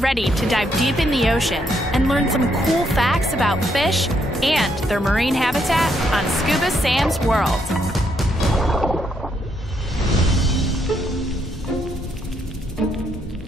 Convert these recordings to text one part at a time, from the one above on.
ready to dive deep in the ocean and learn some cool facts about fish and their marine habitat on Scuba Sam's World.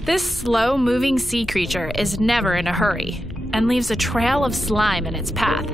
This slow moving sea creature is never in a hurry and leaves a trail of slime in its path.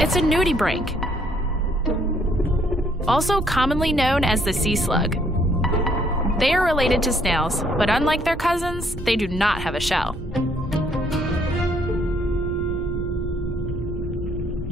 It's a nudibranch, also commonly known as the sea slug. They are related to snails, but unlike their cousins, they do not have a shell.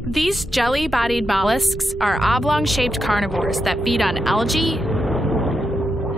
These jelly bodied mollusks are oblong shaped carnivores that feed on algae,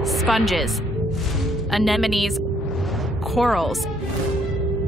sponges, anemones, corals,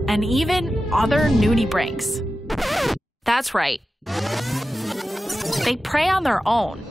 and even other nudibranchs. That's right. They prey on their own.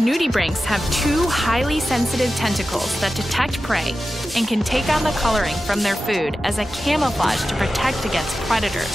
Nudibranchs have two highly sensitive tentacles that detect prey and can take on the coloring from their food as a camouflage to protect against predators.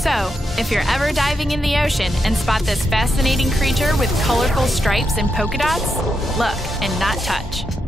So, if you're ever diving in the ocean and spot this fascinating creature with colorful stripes and polka dots, look and not touch.